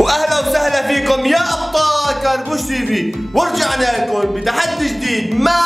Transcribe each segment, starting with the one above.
وأهلا وسهلا فيكم يا أبطال كربوش TV. ورجعنا لكم بتحدي جديد مع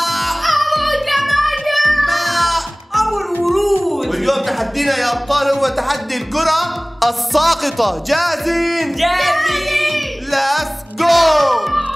مع ابو الورود واليوم تحدينا يا أبطال هو تحدي الكرة الساقطة. جاهزين؟ جاهزين! let's go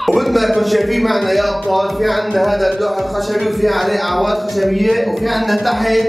ومثل ما أنتم شايفين معنا يا أبطال في عندنا هذا اللوح الخشبي وفي عليه أعواد خشبية وفي عندنا تحت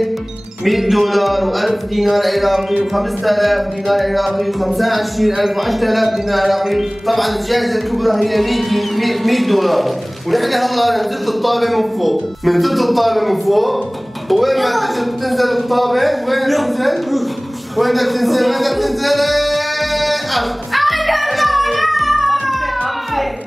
100 دولار و1000 دينار عراقي و5000 دينار عراقي و25000 و10000 دينار عراقي. طبعا الجائزة الكبرى هي 100 100 دولار. ونحن هلا نزلت الطابة من فوق. نزلت الطابة من فوق. وين ما تنزل تنزل الطابة؟ وين تنزل؟ وين بدك تنزل؟ وين بدك تنزل؟ إيه، أه.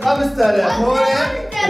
5000 هون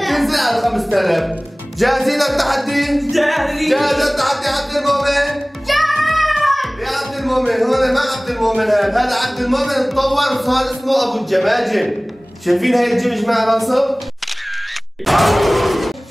تنزل على 5000 جاهزين للتحدي؟ جاهزين جاهز للتحدي عبد المؤمن؟ يا عبد المؤمن هون ما عبد المؤمن هذا هذا عبد المؤمن اتطور وصار اسمه أبو الجماجم شايفين هاي الجمج مع راسه؟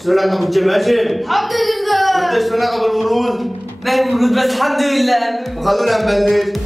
شو لك أبو الجماجم؟ الحمد لله وأنت شو لك أبو الورود؟ ما الورود بس الحمد لله وخلونا نبلش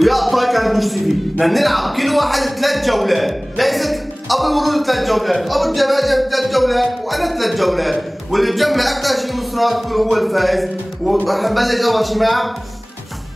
ويا مش تي بدنا نلعب كل واحد ثلاث جولات ليست أبو الورود ثلاث جولات أبو الجماجم ثلاث جولات وأنا ثلاث جولات. واللي بجمع أكثر شيء مصرات يكون هو الفائز. ورح نبلش أول شيء مع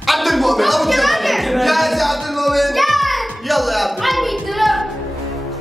عبد المؤمن. أبو الجماجم جاهز يا عبد المؤمن؟ يلا يا عبد المؤمن.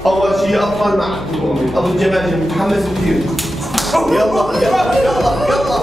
أول شيء ابطال مع عبد المؤمن. أبو الجماجم متحمس كثير. يلا يلا يلا يلا, يلا.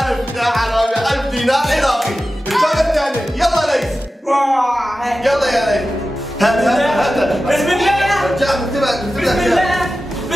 ألف دينار عراقي ألف يلا يا ليس هات هات هات. بسم الله. رجع بكتب لك بكتب بسم لك الله.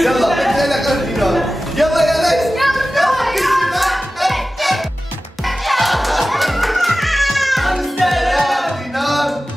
يلا بكتب لك ألف دينار. يلا يا دينار.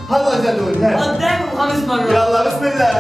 هلا زلول. قدامكم خمس مرات. يلا بسم الله.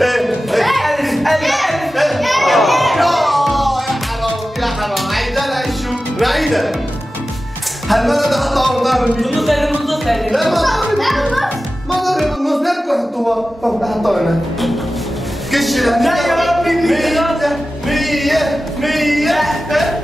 إيه إيه. ألف ألف ألف. يا حرام يا حرام. عيدها لها شو نعيدها هالمرة بدي احطها قدام من لا ما ما ضرب النص لا تكون حطوها طب احطها هنا. كش لا يا ربي، مية. مية مية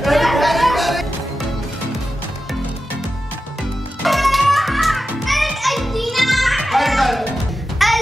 مية.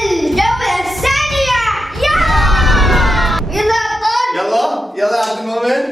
الجولة الثانية. يلا يلا يا أبطال. يلا يلا يا عبد المؤمن.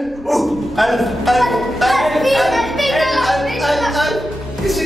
ألف ألف ألف ألف ألف ألف ألف.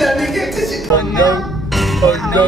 الأمريكي كش Oh no. Oh no.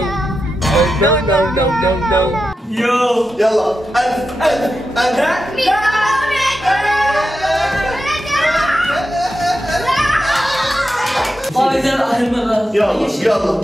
Oh no, no, no, no, no. يو يلا ألف ألف ألف طيب إذا آخر مرة يلا يلا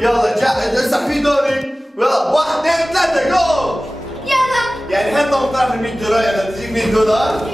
يلا جا لسه في دوري يلا واحد اثنين ثلاثة جو يعني حتى مطرح ال 100 دولار يعني تجيك 100 دولار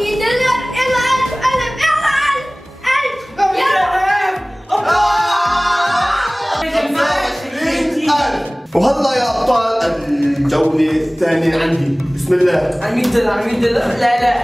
وهلا يا ابطال الجولة الثانية عندي بسم الله عن 100 دولار عن 100 دولار لا لا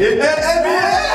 إيه، إيه، إيه، إيه. إيه،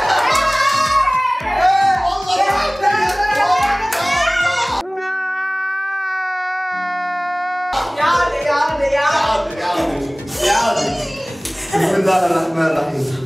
يا يا يا يا يا عادي يا عادي بسم الله الرحمن الرحيم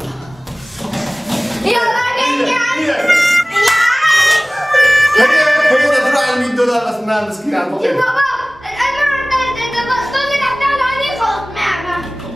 هي هي بدها تروح على 100 دولار ما مسكينة على الفقير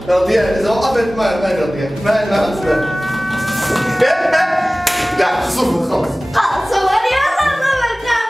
راضية إذا وقفت ما ما راضية ما ما أسمع لا صفر خلص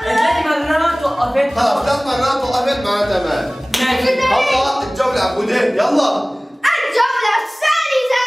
ثلاث مرات وقفت. خلاص ثلاث مرات وقفت معناتها ما ماشي هلا الجولة عبودين يلا. الجولة الثالثة.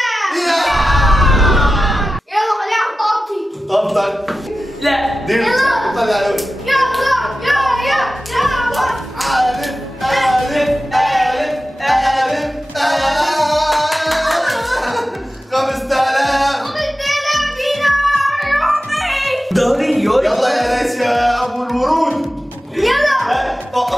يلا خليها طاقتي. طبطك لا. يلا. طلع على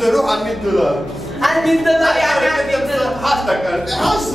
كده بدي أروح على 100 دولار عن 100 دولار يعني 100 دولار حاجتك. أنت حس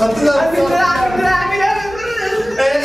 خدت لها عن 100 دولار عن 100 دولار عن 100 دولار إيه إيه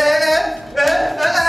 إيه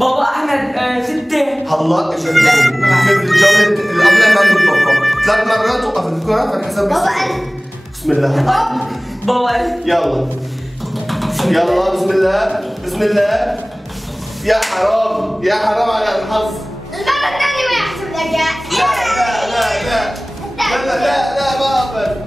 بابا أحمد آه، ستة. هلا اجت في الجولة اللي قبلها ما متوقع ثلاث مرات وقفت الكرة فانحسب بابا. بسم الله. بابا يلا. يلا بسم الله. بسم الله. يا حرام يا حرام على الحظ. المرة الثانية ما يحسب لك يا لا لا لا لا لا لا لا ما أقبل.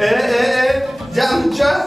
إيه إيه إيه جاء متشاف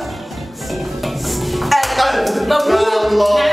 مبروك. الله.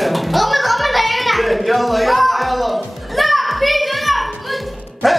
25 عشرة غمض غمض عيونك يلا يلا يلا لا في دولار هاي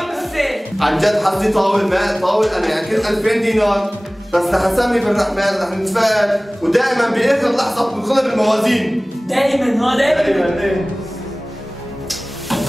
خمسة عن جد حظي طاول ما طاول أنا يعني كل 2000 دينار. بس رح بالرحمن رح نتفائل. ودائما بآخر لحظة بنقلب الموازين. دايما هو دايما دائما إيه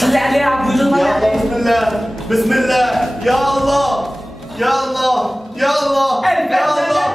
طلع عليه يا الله. عليه بسم الله بسم الله. يا الله يا الله يا الله يا الله.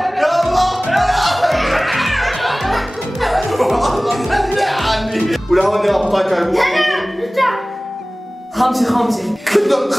والله خلي عني ولهون يا ابطال كانوا خمسة خمسة كلهم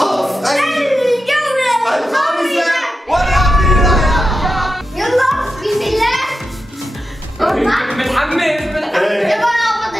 أي الجولة الخامسة والأخيرة يلا بسم الله متحمس. يلا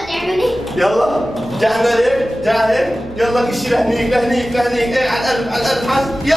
عيوني يلا؟ جاهز؟ يلا كشي لهنيك لهنيك لهنيك إيه على القلب على القلب يا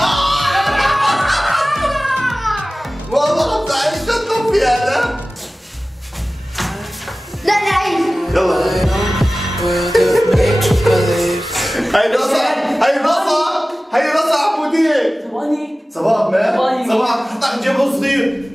رصة هاي رصة هاي رصة عبودية. ثواني صباح ما. صباح حطك جيبه صغير.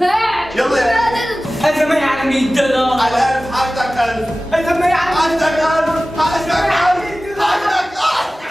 يلا. يا ألف ما على 100 دولار. على الألف حاجتك ألف. ألف ما على حاجتك ألف حاجتك ألف. حاجتك ألف.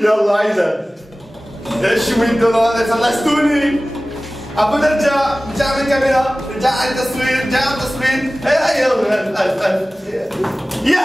يلا عيدة. إيش 100 دولار؟ خلصتوني. أبو نرجع رجع من الكاميرا رجع على التصوير. رجع على التصوير إيه يلا الف الف يا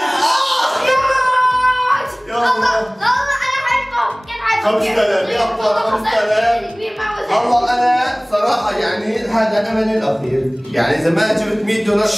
يا الله الله. الله أنا حيطه كيف حيطه 5000 يا أبطال، 5000. كبير ما وزن والله أنا صراحة يعني هذا املي الأخير. يعني إذا ما جبت 100 دولار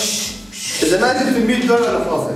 إذا ما جبت 100 دولار أنا فاصل.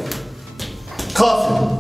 خاسر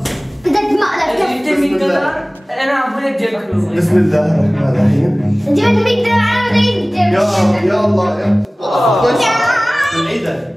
بدك مقلب جبت 100 دولار. أنا عبود بجيبك الصغير بسم الله الرحمن الرحيم. جبت 100 دولار أنا يا يا الله يا الله. من عيدك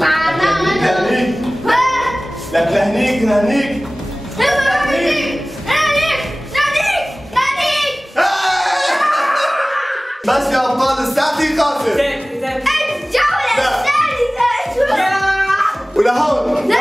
معنا لهنيك لك لهنيك لهنيك. بس يا أبطال زين زين. الجولة. الثالثة ولهون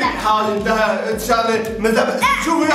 حال انتهى ان شاء الله مذهب شوفوا يا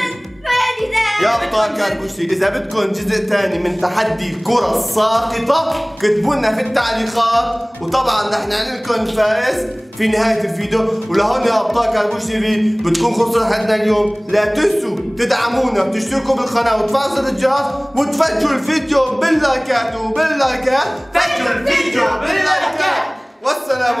الثالثة يا ابطال كربوش TV اذا بدكم جزء ثاني من تحدي الكرة الساقطة كتبوا لنا في التعليقات وطبعا رح نعلن لكم الفائز في نهاية الفيديو ولهون يا ابطال كربوش TV بتكون خلصت حلقتنا اليوم لا تنسوا تدعمونا وتشتركوا بالقناة وتفعلوا الجرس وتفجروا الفيديو باللايكات وباللايكات فجروا الفيديو باللايكات والسلام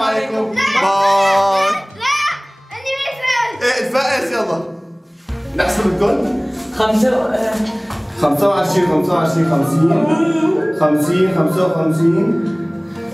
عليكم bye إيه الفائز يلا. نحسب الكل خمسة آه، 25 25 50 50 55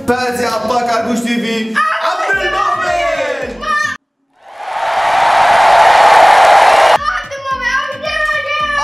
فاز يا أبطال كربوش تي في. عبد المؤمن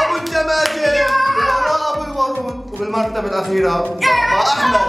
أبو الجماجم. وراء الورود. أحمد.